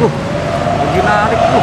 Uh, lagi narik. Uh.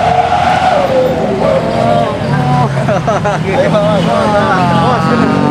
Oh.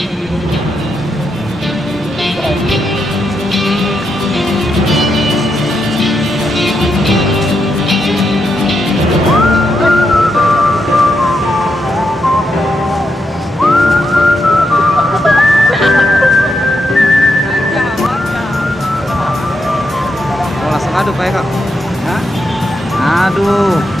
Oh,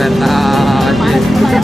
keren aja. Oke,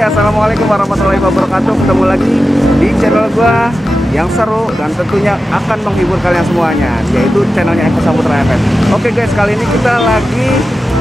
assalamualaikum warahmatullahi wabarakatuh. Ketemu lagi di channel gua yang seru dan tentunya akan menghibur kalian semuanya, yaitu channelnya Eko Saputra FM. Oke guys, kali ini kita lagi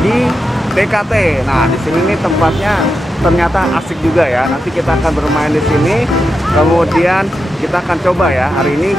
di BKT. Nah, di sini nih tempatnya ternyata asik juga ya. Nanti kita akan bermain di sini. Kemudian kita akan coba ya. Hari ini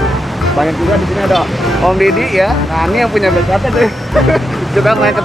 banyak juga di sini ada Om Didi ya. Nah, ini yang punya BKT deh. kita main ke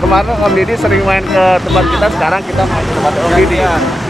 kemarin Om Didi sering main ke tempat kita, sekarang kita main ke tempat Om Didi.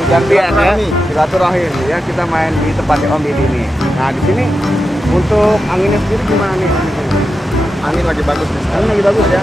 Gantian ya. Silaturahim ya kita main di tempatnya Om Didi nih. Nah, di sini untuk anginnya sendiri gimana nih? Angin lagi bagus nih Angin lagi bagus ya.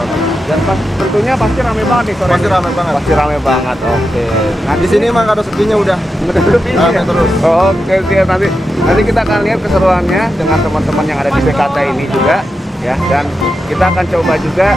Dan pas, tentunya pasti rame banget nih sore. Pasti rame banget. Pasti rame banget. Oke. Nah, di sini emang ada sepinya udah Udah Rame ya? terus. Oke, siap nanti. Nanti kita akan lihat keseruannya dengan teman-teman yang ada di BKT ini juga ya. Dan kita akan coba juga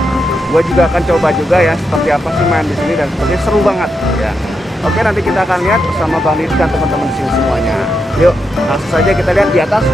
gue juga akan coba juga ya seperti apa sih main di sini dan seperti seru banget ya. Oke, nanti kita akan lihat bersama Bang Didi dan teman-teman di sini semuanya. Yuk, langsung saja kita lihat di atas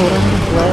cek kita.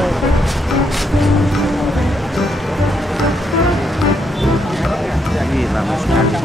Ih, lama sekali.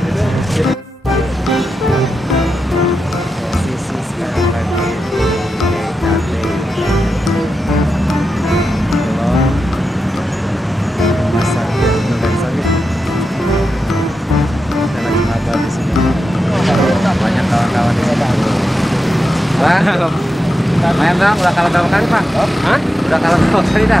Udah kalah berapa kali bang? Hah? Udah kalah berapa kali dah?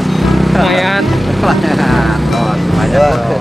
lumayan Lumayan. Oh, banyak tuh.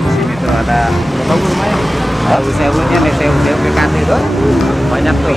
Di sini tuh ada bagus lumayan. Sewunya nih sewu sewu PKT itu banyak tuh.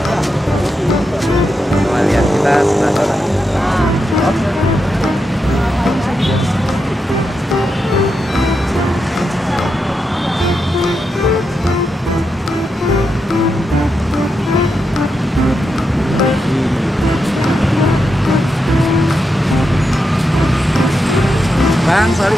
Coba lihat kita sebelah sana.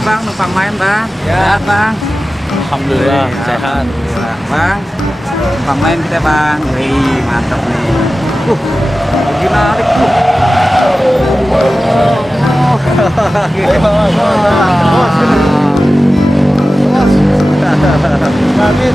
Bang, numpang main bang. Ya. Sehat, bang. alhamdulillah Wih, sehat Alhamdulillah. Bang, numpang main kita bang. Wih, mantap nih. Uh, lagi narik tuh.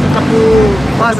sesepu Wah,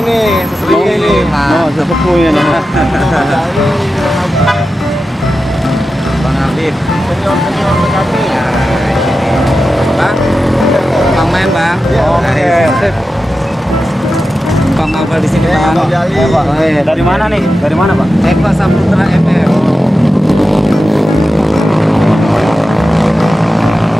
nih sesepunya Oh, nih Bang Ya, Bang, numpang main bang. Oke, sip. Numpang ngobrol di sini bang. Bang dari mana nih dari mana pak Eko Saputra FM.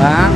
Bang,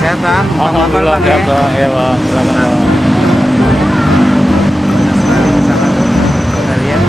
sehat bang? Bang, sehat ya? bang ya bang selamat Sekali di sana tuh, kita lihat.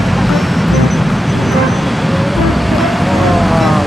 Oh,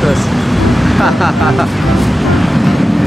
terus.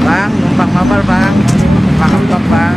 Bang, numpang mabal bang. Numpang ngomong bang.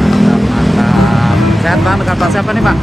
Mantap, mantap. Sehat bang, dekat Pak siapa nih bang?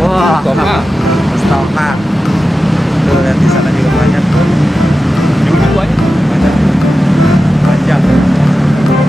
Wah, Mustafa. Mustafa. Tuh, lihat di sana juga banyak tuh. Banyak. Banyak.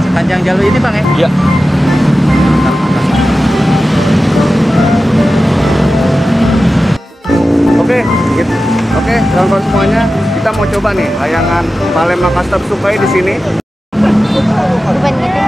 sepanjang jalur ini bang ya? Iya. Oke, gitu. Oke, kawan-kawan semuanya, kita mau coba nih layangan Palembang Custom Sukai di sini. Bukan gitu.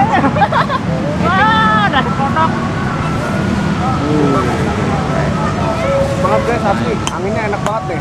Banget guys, asli. Anginnya enak banget nih.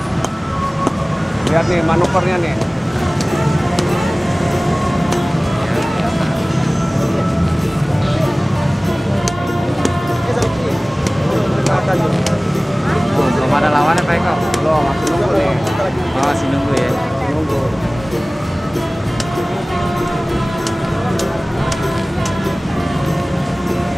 Lihat nih manuvernya nih.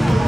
Wah,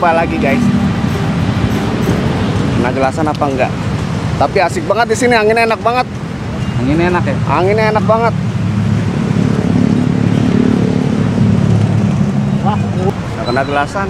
coba lagi guys. Kena gelasan apa enggak? Tapi asik banget di sini, anginnya enak banget. Yang ini enak ya? Anginnya enak banget. Wah, nggak kena gelasan.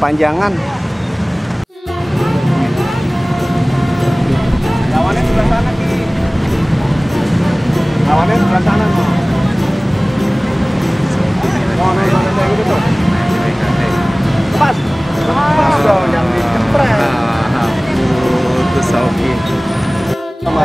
Kepanjangan. Lawannya sebelah sana, Ki. Lawannya sebelah sana. Oh, naik mana kayak gitu tuh. Pas. Pas dong, yang dicempret. Ah, putus Sofi. Sama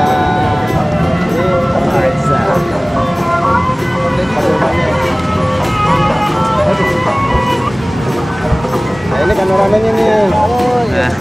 ini Aiza. Nah ini nih. Oh iya.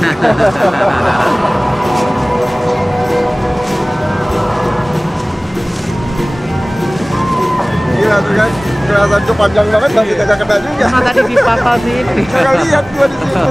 Gila tuh kan, gelasan tuh panjang banget tapi kagak kena juga. Cuma tadi di pasal sini. Kagak lihat gua di situ.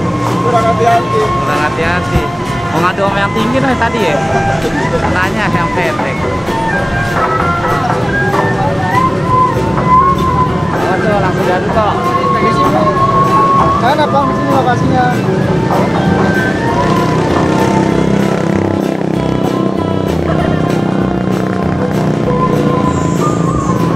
Kurang hati-hati. Kurang hati-hati. Mau ngadu sama yang tinggi nih tadi ya? Katanya yang pendek.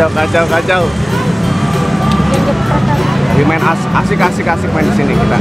Kacau, kacau, kacau. Lagi main as asik, asik, asik main di sini kita.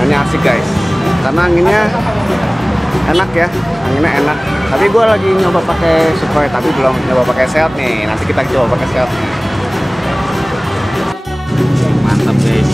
Mainnya asik guys. Karena anginnya enak ya, anginnya enak. Tapi gue lagi nyoba pakai Sukhoi, tapi belum nyoba pakai seat nih. Nanti kita coba pakai seat. mantap guys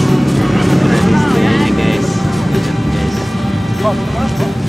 udah di sini guys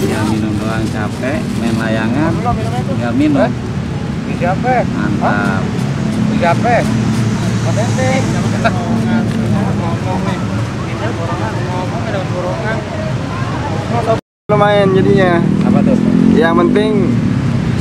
tinggal minum doang capek main layangan tinggal minum Siapa? mantap Siapa? Lumayan jadinya. apa tuh Yang penting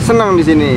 senang di sini.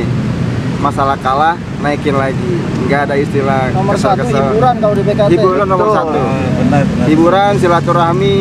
Masalah kalah naikin lagi. Nggak ada istilah Nomor satu kesel-kesel. hiburan kalau di BKT. Hiburan nomor Betul. satu. oh, benar benar Hiburan, silaturahmi.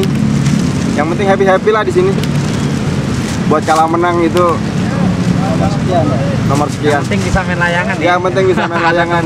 Yang penting happy happy lah di sini. Buat kalah menang itu Sekian, ya. nomor yang sekian. penting bisa main layangan ya Yang penting bisa main layangan.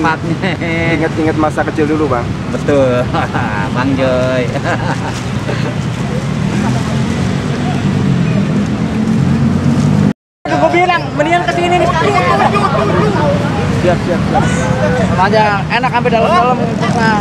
Ingat-ingat masa kecil dulu bang. betul bang Joy Gue bilang, mendingan ke sini nih. Siap, siap, siap. Aja enak sampai dalam-dalam. Nah,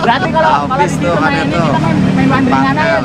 berarti kalau di situ main ini kita main main bandingan aja,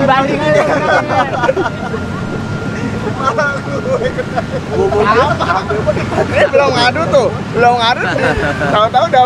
Eh belum ngadu tuh, belum ngadu. Tahu-tahu udah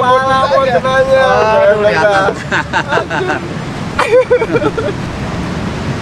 putus aja. nanya.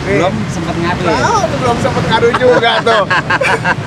belum sempat ngadu ya belum sempet ngadu juga tuh.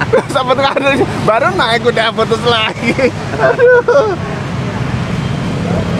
belum sempet ngadu, baru naik udah putus lagi. Aduh.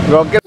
Gokil.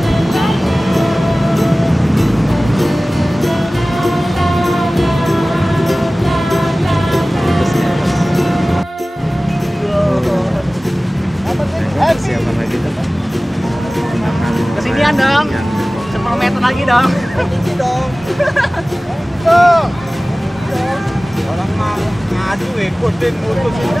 eh. Golden motorcycle.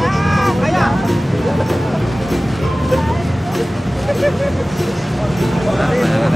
Kaya! Wala, wala,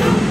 wala.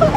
Mau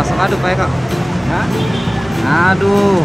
langsung adu kayak kak. Aduh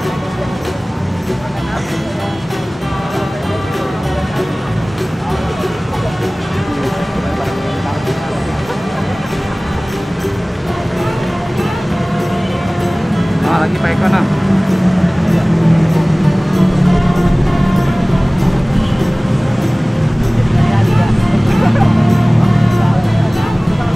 lagi Pak Eko nah.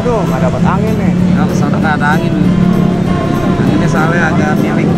Aduh, nggak dapat angin nih. Ke sana nggak ada angin anginnya soalnya agak miring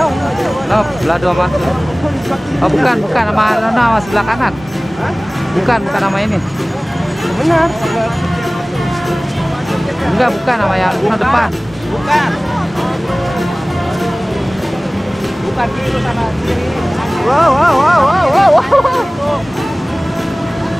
Oh, belah dua mata. Oh, bukan, bukan nama nama sebelah kanan. Bukan, bukan nama ini. Benar. Enggak, bukan nama yang sana depan. Bukan. Bukan kiri sana kiri. Wow, wow, wow, wow, wow, wow.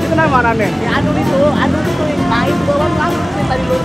Itu nama mana nih? Ya adu itu, adu itu yang main bawah langsung sih tadi lu.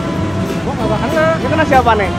Gua enggak kena. Itu kena siapa nih?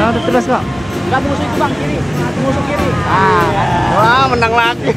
Nah, udah terus kok. Enggak musuh itu Bang kiri. Musuh kiri. Ah, wah menang lagi.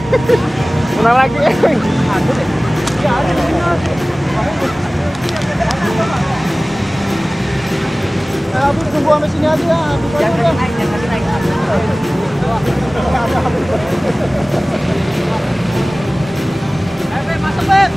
menang lagi. Deh. Ya ada di sini. gua sampai sini aja. Jangan naik, jangan naik. Eh, masuk, Beb.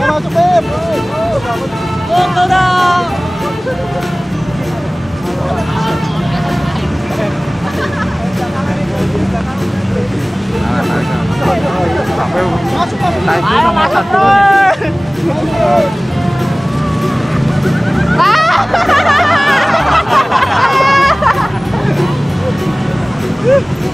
Masuk, Beb. Foto dong. Masuk, masuk.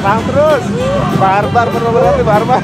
Terang terus. Barbar bener-bener nih, barbar.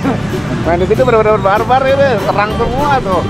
Main di situ bener-bener barbar ini. Terang semua tuh.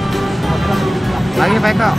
Lagi Pak Eko.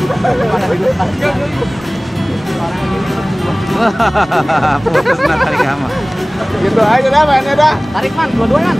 Putus sama. Gitu aja dah mainnya dah. Tarik man, dua-duanya.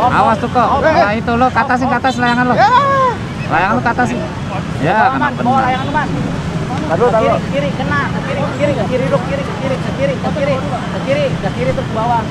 Awas tuh kok. Nah itu lo ke atasin ke atas layangan lo. Ya. Layangan lo ke atas. Ya, ke bawah benar. layangan lu, man. Taruh, Ke taruh. kiri, kiri, kena, ke kiri, ke kiri, ke kiri, dulu, kiri, ke kiri, ke kiri, ke kiri, ke kiri, ke kiri terus ke bawah.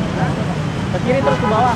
Ke kiri terus ke bawah.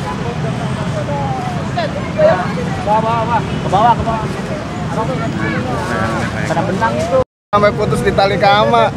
Bawah, bawah, bawah. Ke bawah, ke bawah. Pada benang itu. Sampai putus di tali kama.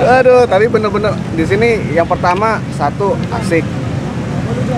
Aduh, tapi bener-bener di sini yang pertama satu asik.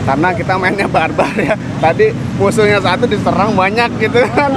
Karena kita mainnya barbar ya. Tadi musuhnya satu diserang banyak gitu kan.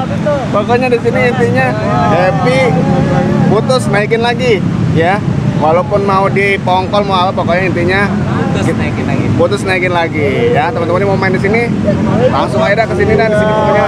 Pokoknya di sini intinya happy, putus naikin lagi ya. Walaupun mau dipongkol mau apa pokoknya intinya Putus naikin lagi. putus naikin lagi ya teman-teman yang mau main di sini langsung aja ke sini dah di sini pokoknya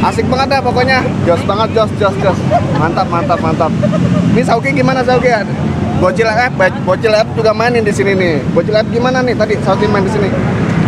asik banget dah pokoknya. Jos banget jos jos jos. Mantap mantap mantap. Ini Sauki gimana Sauki? Bocil F bocil F juga mainin di sini nih. Bocil F gimana nih? Tadi Sauki main di sini.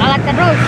Kalah terus.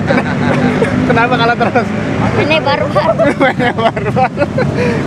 kenapa kalah terus? Ini baru-baru. mainnya baru-baru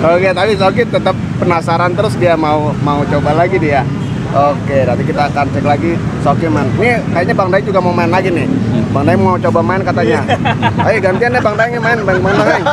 oke tapi Sauki tetap penasaran terus dia mau mau coba lagi dia Oke, nanti kita akan cek lagi Sokiman. Ini kayaknya Bang Dai juga mau main lagi nih. Bang Dai mau coba main katanya. Iya. Ayo gantian deh Bang Dai main, Bang Bang Dai.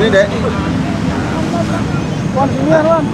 Ini deh. Wan, ini Wan.